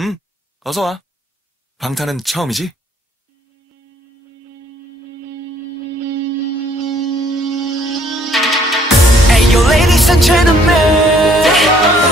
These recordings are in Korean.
응, 어서 와. 방탄은 처음이지?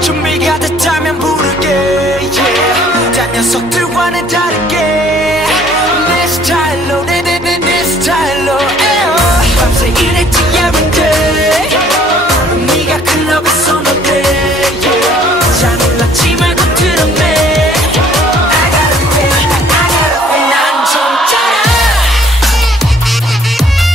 준비가 됐다면 부를게 yeah. 단 녀석들과는 다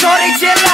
shorty chillin'.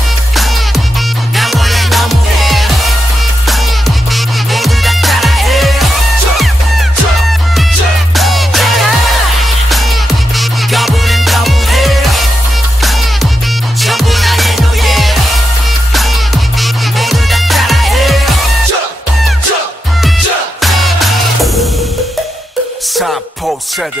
오포 세대.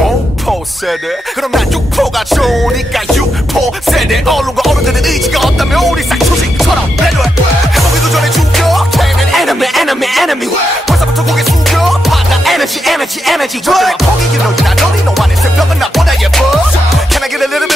오포 세대. 그럼 난 육포가 좋으니까 6포 세대. 언론과 어른들은 의지가 없다면 우리 싹초식처럼 배려해. 해보기도 전에 죽여. 걔는 enemy enemy enemy. 벌써부터 고개 숙여. 받아 energy energy 절대 포기 you know 너와는 새벽은 나보다 예뻐. Can I get a little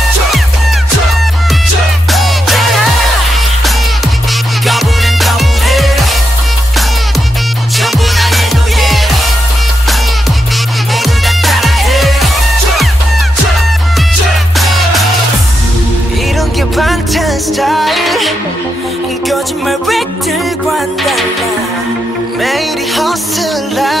거짓말 왜 들고 한다 나. 매일이 허슬라